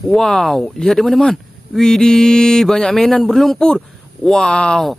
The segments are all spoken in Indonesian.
Wow, lihat teman-teman. Widih, banyak mainan berlumpur. Wow,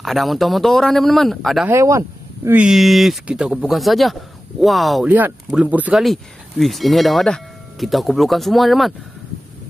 ada motor-motoran teman-teman, ada hewan. Wih, kita kumpulkan saja. Wow, lihat berlumpur sekali. Wih, ini ada wadah. Kita kumpulkan semua teman.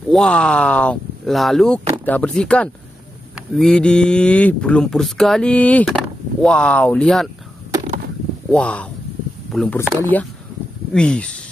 Wow, lalu kita bersihkan. Widih, berlumpur sekali. Wow, lihat. Wow, berlumpur sekali ya. Wih.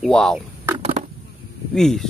Wow. Wih.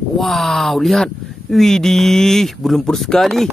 Wow, lihat. Widih, berlumpur sekali.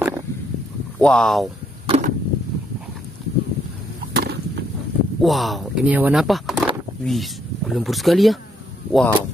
Wow. Wow, ini hewan apa? Wih, berlumpur sekali ya. Wow.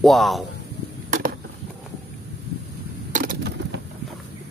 Wow.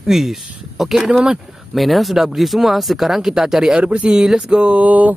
Wih, oke teman-teman. Mainan sudah bersih semua. Sekarang kita cari air bersih. Let's go.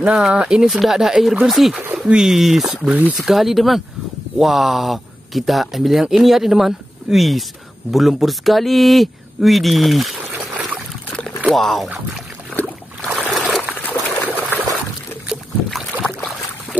Nah, ini sudah ada air bersih. Wih, bersih sekali teman. Wow, kita ambil yang ini ya teman. Wih, berlumpur sekali. Widih. Wow.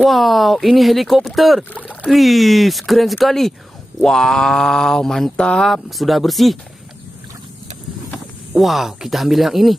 Wow, ini helikopter. Wih, keren sekali. Wow, mantap. Sudah bersih. Wow, kita ambil yang ini.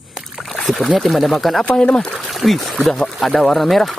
Sepertinya tembakan apa nih teman? Wih, sudah ada warna merah.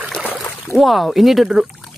Wow, ini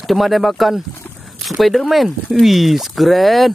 tembakan Spiderman. Wih, keren.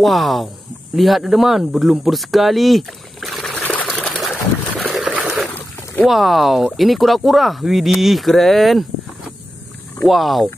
Wow, lihat teman, berlumpur sekali. Wow, ini kura-kura. Widih, keren. Wow.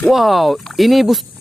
Wow, ini bus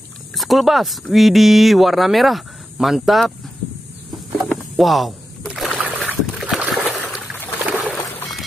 school bus. Widih, warna merah. Mantap. Wow.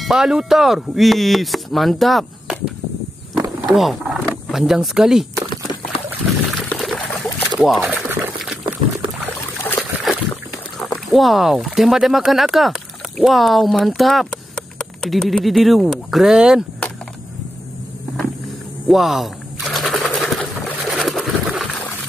Palutor. Wis, mantap. Wow, panjang sekali. Wow. Wow, tembak-tembakan AK. Wow, mantap. Keren. Wow.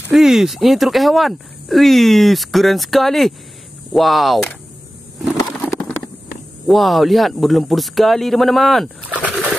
Wis, ini truk hewan. Wis, keren sekali. Wow. Wow, lihat berlumpur sekali teman-teman.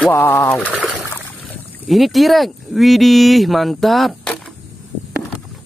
Wow. Ini tirek. Widih, mantap.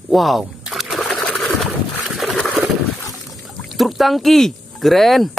Wow. Truk tangki, keren.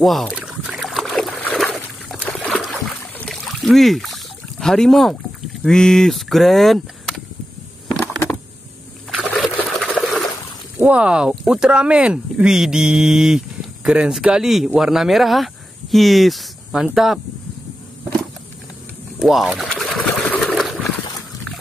Wow. Wih, harimau. Wih, keren. Wow, Ultraman. Widih, keren sekali. Warna merah, ha? His, mantap. Wow.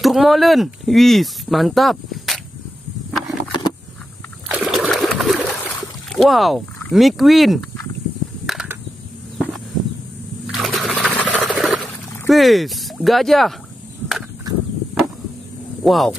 Truk molen. Wis, mantap. Wow, McQueen. Wis, gajah. Wow.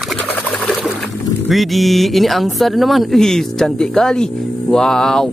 Widih, ini angsa teman. Wih, cantik kali. Wow.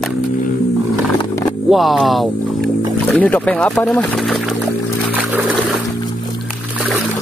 Wow. Ini topeng apa teman?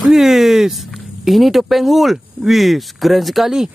Wis, ini topeng hul. Wis, keren sekali.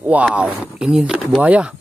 Wow, ini buaya.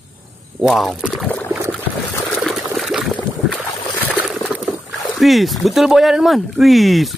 Wow. Wis, betul buaya teman. Wis,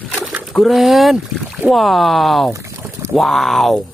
keren. Wow. Wow.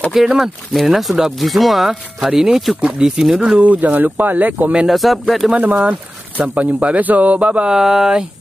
Oke teman, mainannya sudah bersih semua. Hari ini cukup di sini dulu. Jangan lupa like, komen, dan subscribe teman-teman. Sampai jumpa besok. Bye bye.